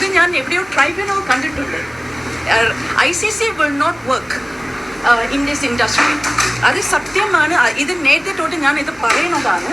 അത് ഞാൻ എവിടെയോ ട്രൈബ്യൂണൽ കണ്ടിട്ടുണ്ട്. I C C will not work in this industry അത് സത്യമാണ്. ഇത് നേരത്തെ തൊട്ട് ഞാൻ ഇത് പറയുന്നതാണ്.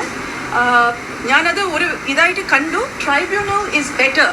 ആഹ് ഞാനത് ഒരു ഇതായിട്ട് കണ്ടു. Tribunal is better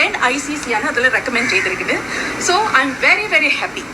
then I C C ആണ് അതിൽ റെക്കമെൻഡ് ചെയ്തിരിക്കുന്നത്. So I'm very very happy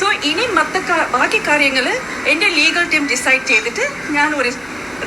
so ഇനി മത്ത ബാക്കി കാര്യങ്ങൾ എന്റെ ലീഗൽ ടീം ഡിസൈഡ് ചെയ്തിട്ട് ഞാൻ ഒരു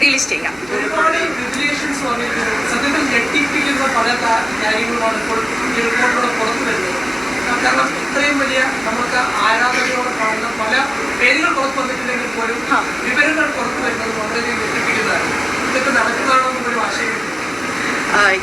റിലീസ് ചെയ്യാം. ഒരുപാട് റെഗുലേഷൻസ് വന്നിട്ടുണ്ട് സത്യത്തിൽ ഞെട്ടിപ്പിക്കുന്ന പല കാ- കാര്യങ്ങളുമാണ് ഇപ്പോൾ ഈ റിപ്പോർട്ടിലൂടെ പുറത്തു വരുന്നത്. കാരണം ഇത്രയും വലിയ നമുക്ക് ആരാധനയോടെ കാണുന്ന പല പേരുകൾ പുറത്തു വന്നിട്ടില്ലെങ്കിൽ പോലും ആ. വിവരങ്ങൾ പുറത്തു വരുന്നത് വളരെയധികം ഞെട്ടിപ്പിക്കുന്നതാണ്. ഇതൊക്കെ നടക്കുന്നതാണോ ആശയം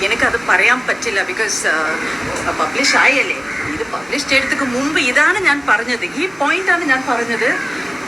എനിക്കത് പറയാൻ പറ്റില്ല ബിക്കോസ് പബ്ലിഷ് ആയല്ലേ. ഇത് പബ്ലിഷ് ചെയ്തതിന് മുമ്പ് ഇതാണ് ഞാൻ പറഞ്ഞത്. ഈ പോയിന്റാണ് ഞാൻ പറഞ്ഞത്.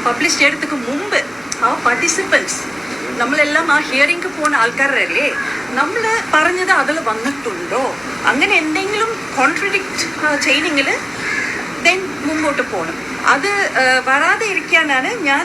പബ്ലിഷ് ചെയ്തതിന് മുമ്പ് ആ പാർട്ടിസിപ്പൻസ് നമ്മളെല്ലാം ആ ഹിയറിംഗ് പോകുന്ന ആൾക്കാരല്ലേ? നമ്മൾ പറഞ്ഞത് അതിൽ വന്നിട്ടുണ്ടോ? അങ്ങനെ എന്തെങ്കിലും കോൺട്രഡിക്റ്റ് ചെയ്യണമെങ്കിൽ ദെൻ മുമ്പോട്ട് പോകണം അത് വരാതെ ഇരിക്കാനാണ് ഞാൻ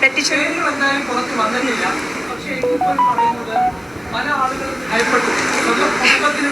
പെറ്റിഷൻ പല ആളുകളും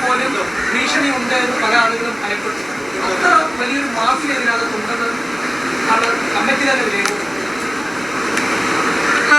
പോലെ ഭീഷണി ഉണ്ട് എന്ന് പല ആളുകളും ഭയപ്പെട്ടു. അത്ര വലിയൊരു മാഫിയ ഇതിനകത്ത് ഉണ്ടെന്ന് ആണ് കമ്മിറ്റി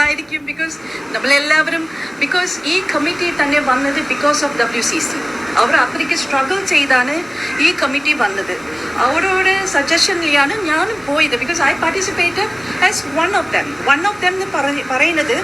ആയിരിക്കും ബിക്കോസ് നമ്മളെല്ലാവരും ബിക്കോസ് ഈ കമ്മിറ്റി തന്നെ വന്നത് because of W C C അവർ അത്രയ്ക്ക് സ്ട്രഗിൾ ചെയ്താണ് ഈ കമ്മിറ്റി വന്നത്. അവരോട് സജഷനിലാണ് ഞാനും പോയത് because I participated as one of them one of them എന്ന് പറ- പറയുന്നത്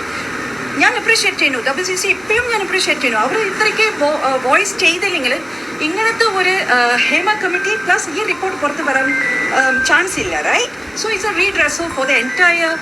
ഞാൻ അപ്രീഷിയേറ്റ് ചെയ്യുന്നു. ഡബ്ല്യു സി സി ഇപ്പോഴും ഞാൻ അപ്രീഷിയേറ്റ് ചെയ്യുന്നു. അവർ ഇത്രയ്ക്ക് വോയിസ് ചെയ്തില്ലെങ്കിൽ ഇങ്ങനത്തെ ഒരു ഹേമ കമ്മിറ്റി പ്ലസ് ഈ റിപ്പോർട്ട് പുറത്ത് വരാൻ ചാൻസ് ഇല്ല right so it's a redressal for the entire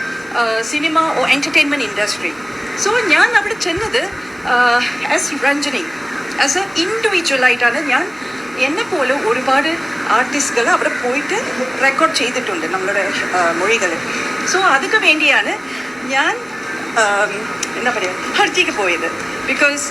cinema or entertainment industry so ഞാൻ അവിടെ ചെന്നത് ആസ് രഞ്ജനി ആസ് എ ഇൻഡിവിജ്വലായിട്ടാണ് ഞാൻ എന്നെ പോലെ ഒരുപാട് ആർട്ടിസ്റ്റുകൾ അവിടെ പോയിട്ട് റെക്കോർഡ് ചെയ്തിട്ടുണ്ട് നമ്മളുടെ മൊഴികൾ സോ അതൊക്കെ വേണ്ടിയാണ് ഞാൻ um, എന്താ പറയുക ഹർജിക്ക് പോയത്. Because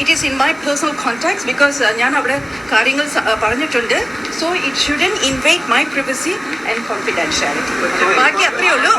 it is in my personal contacts because ഞാൻ അവിടെ കാര്യങ്ങൾ uh, പറഞ്ഞിട്ടുണ്ട്. So it shouldn't invite my privacy and confidentiality ബാക്കി അത്രയേ ഉള്ളൂ.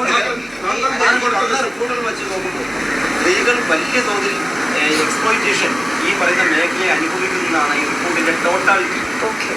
സ്ത്രീകൾ വലിയ തോതിൽ എക്സ്പ്ലോയിറ്റേഷൻ ഈ പറയുന്ന മേഖലയെ അനുഭവിക്കുന്നതാണ് ഈ റിപ്പോർട്ടിന്റെ ടോട്ടാലിറ്റി ഓക്കെ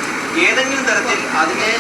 ഏതെങ്കിലും തരത്തിൽ അതിനെ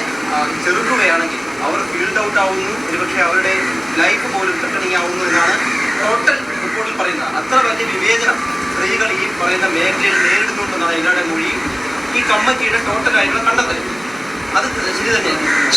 ചെറുക്കുകയാണെങ്കിൽ അവർ ഫീൽഡ് ഔട്ട് ആവുന്നു. ഒരുപക്ഷെ അവരുടെ ലൈഫ് പോലും ആവുന്നു എന്നാണ് ടോട്ടൽ റിപ്പോർട്ടിൽ പറയുന്ന അത്ര വലിയ വിവേചനം സ്ത്രീകൾ ഈ പറയുന്ന മേഖലയിൽ നേരിടുന്നുണ്ടെന്നാണ് എല്ലാവരുടെ മൊഴി. ഈ കമ്മിറ്റിയുടെ ടോട്ടൽ ആയിട്ടുള്ള കണ്ടെത്തൽ. അത്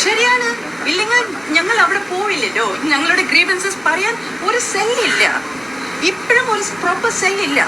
ശരിയാണ്. ഇല്ലെങ്കിൽ ഞങ്ങൾ അവിടെ പോവില്ലല്ലോ. ഞങ്ങളുടെ ഗ്രീവൻസസ് പറയാൻ ഒരു സെല്ലില്ല ഇപ്പോഴും ഒരു പ്രോപ്പർ സെല്ലില്ല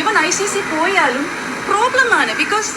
ഈവൻ ഐ സി സി പോയാലും പ്രോബ്ലമാണ് ബിക്കോസ്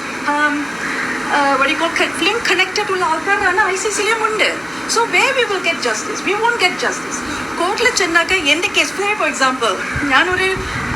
ഫിലിം കണക്റ്റഡ് ഉള്ള ആൾക്കാരാണ് ഐ സി സിയിലും ഉണ്ട്. So we will get justice we won't get justice കോർട്ടിൽ ചെന്നാക്ക എന്റെ കേസ് ഫോർ എക്സാമ്പിൾ ഞാനൊരു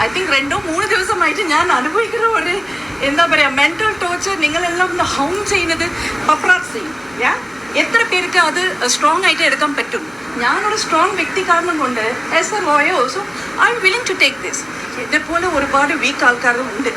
ഐ തിങ്ക് രണ്ടോ മൂന്ന് ദിവസമായിട്ട് ഞാൻ അനുഭവിക്കുന്ന ഒരു എന്താ പറയുക മെന്റൽ ടോർച്ചർ നിങ്ങളെല്ലാം ഒന്ന് ഹൗം ചെയ്യുന്നത് പപ്രാസി യാ എത്ര പേർക്ക് അത് സ്ട്രോങ് ആയിട്ട് എടുക്കാൻ പറ്റും? ഞാനൊരു സ്ട്രോങ് വ്യക്തി കാരണം കൊണ്ട് as a lawyer so I'm willing to take this ഇതേപോലെ ഒരുപാട് വീക്ക് ആൾക്കാരും ഉണ്ട്.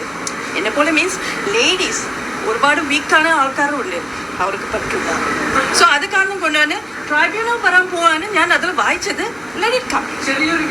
എന്നെപ്പോലെ മീൻസ് ലേഡീസ് ഒരുപാട് വീക്കാണ് ആൾക്കാരും ഉള്ളിൽ. അവർക്ക് പറ്റില്ല സോ അത് കാരണം കൊണ്ടാണ് ട്രൈബ്യൂണൽ വരാൻ പോവാണ് ഞാൻ അതിൽ വായിച്ചത്. കം ചെറിയൊരു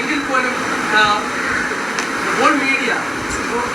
എങ്കിൽ പോലും മീഡിയ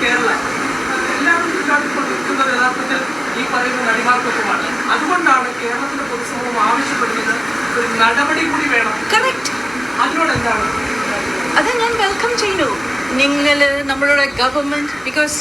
കേരള എല്ലാവരും നിൽക്കുന്നത് യഥാർത്ഥത്തിൽ ഈ പറയുന്ന നടിമാർക്കൊപ്പമാണ്. അതുകൊണ്ടാണ് കേരളത്തിലെ പൊതുസമൂഹം ആവശ്യപ്പെടുന്നത് ഒരു നടപടി കൂടി വേണം. കറക്റ്റ് അതിനോട് എന്താണ് അത് ഞാൻ വെൽക്കം ചെയ്യുന്നു. നിങ്ങൾ നമ്മളുടെ government because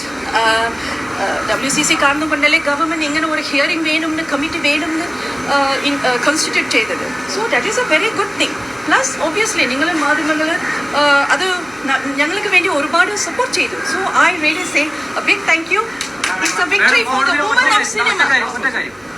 W C C കാരണം കൊണ്ടല്ലേ ഗവൺമെന്റ് ഇങ്ങനെ ഒരു ഹിയറിംഗ് വേണമെന്ന് കമ്മിറ്റി വേണമെന്ന് കോൺസ്റ്റിറ്റ്യൂട്ട് ചെയ്തത്. So that is a very good thing plus obviously നിങ്ങൾ മാധ്യമങ്ങൾ അത് ഞങ്ങൾക്ക് വേണ്ടി ഒരുപാട് സപ്പോർട്ട് ചെയ്തു. So I really say big thank you it's a victory for the of cinema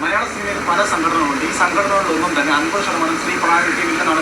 മലയാള സിനിമയിൽ പല സംഘടനകളുണ്ട്. ഈ സംഘടനകളിലൊന്നും തന്നെ അൻപത് ശതമാനം സ്ത്രീ അതിനോട്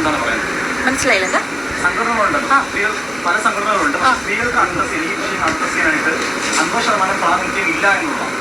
എന്താണ് പറയുന്നത്? മനസ്സിലായില്ല ആ. സ്ത്രീകൾ പല സംഘടനകളുണ്ട്. സ്ത്രീകൾക്ക് അന്തസ്സിന് ഈ വിഷയം അന്തസ്സിനായിട്ട് അൻപത് ശതമാനം പ്രാതിനിധ്യം ഇല്ല എന്നുള്ളതാണ്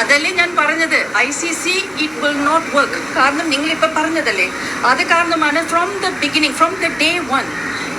അതല്ലേ ഞാൻ പറഞ്ഞത്? I C C it will not work കാരണം നിങ്ങളിപ്പോൾ പറഞ്ഞതല്ലേ? അത് കാരണമാണ് from the beginning from the day one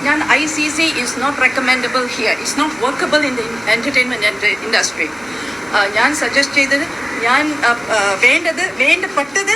ഞാൻ I C C is not recommendable here it's not workable in the entertainment industry ഞാൻ സജസ്റ്റ് ചെയ്തത് ഞാൻ വേണ്ടത് വേണ്ടപ്പെട്ടത്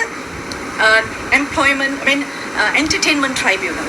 employment mean entertainment tribunal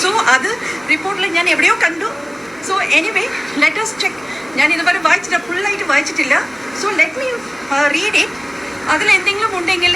so അത് റിപ്പോർട്ടിൽ ഞാൻ എവിടെയോ കണ്ടു. So anyway let let's check ഞാൻ ഇതുവരെ വായിച്ചില്ല ഫുള്ളായിട്ട് വായിച്ചിട്ടില്ല. So let me read it അതിൽ എന്തെങ്കിലും ഉണ്ടെങ്കിൽ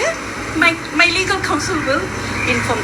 my my legal counsel will inform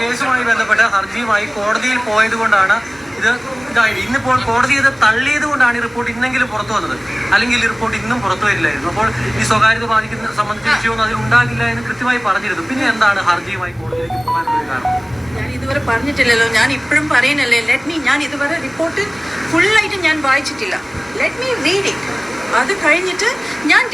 കേസുമായി ബന്ധപ്പെട്ട് ഹർജിയുമായി കോടതിയിൽ പോയത് കൊണ്ടാണ് ഇത് ഇതായി. ഇന്നിപ്പോൾ കോടതി ഇത് തള്ളിയത് കൊണ്ടാണ് ഈ റിപ്പോർട്ട് ഇന്നെങ്കിലും പുറത്തു വന്നത്. അല്ലെങ്കിൽ ഈ റിപ്പോർട്ട് ഇന്നും പുറത്തു വരില്ലായിരുന്നു. അപ്പോൾ ഈ സ്വകാര്യത ബാധിക്കുന്ന സംബന്ധിച്ച വിഷയമൊന്നും അതിൽ ഉണ്ടാകില്ല എന്ന് കൃത്യമായി പറഞ്ഞിരുന്നു. പിന്നെ എന്താണ് ഹർജിയുമായി കോടതിയിലേക്ക് പോകാനുള്ള കാരണം? ഞാൻ ഇതുവരെ പറഞ്ഞിട്ടില്ലല്ലോ. ഞാൻ ഇപ്പോഴും പറയുന്നല്ലേ ലെറ്റ് മീ ഞാൻ ഇതുവരെ റിപ്പോർട്ട് ഫുള്ളായിട്ട് ഞാൻ വായിച്ചിട്ടില്ല. ലെറ്റ് മീ റീഡ് ഇറ്റ് അത് കഴിഞ്ഞിട്ട് ഞാൻ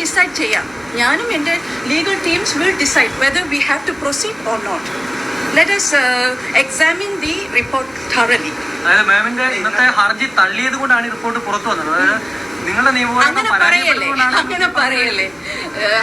ഡിസൈഡ് ചെയ്യാം. ഞാനും എന്റെ legal teams will decide whether we have to proceed or not let's examine the report thoroughly. അതായത് മാമിന്റെ ഇന്നത്തെ ഹർജി തള്ളിയത് കൊണ്ടാണ് റിപ്പോർട്ട് പുറത്തു വന്നത്. അതായത് നിങ്ങളുടെ അങ്ങനെ പറയല്ലേ അങ്ങനെ പറയല്ലേ.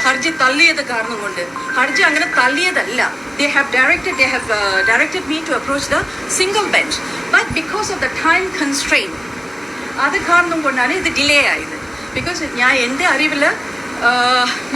ഹർജി തള്ളിയത് കാരണം കൊണ്ട്. ഹർജി അങ്ങനെ തള്ളിയതല്ല. They have directed they have directed me to approach the single bench but because of the time constraint അത് കാരണം കൊണ്ടാണ് ഇത് ഡിലേ ആയത്. ബിക്കോസ് ഞാൻ എന്റെ അറിവിൽ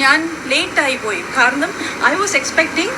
ഞാൻ ലേറ്റായി പോയി. കാരണം ഐ വാസ് എക്സ്പെക്ടിങ്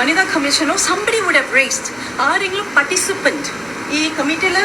വനിതാ കമ്മീഷനോ സംബഡി വുഡ് ഹവ് റേസ്ഡ് ആരെങ്കിലും പാർട്ടിസിപ്പന്റ് ഈ കമ്മിറ്റിയിൽ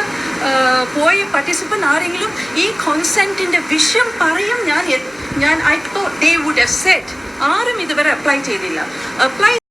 പോയി പാർട്ടിസിപ്പന്റ് ആരെങ്കിലും ഈ കോൺസെന്റിന്റെ വിഷയം പറയും ഞാൻ ഞാൻ ഐ തോ ദേ വുഡ് ഹവ് സെറ്റ് ആരും ഇതുവരെ അപ്ലൈ ചെയ്തില്ല. അപ്ലൈ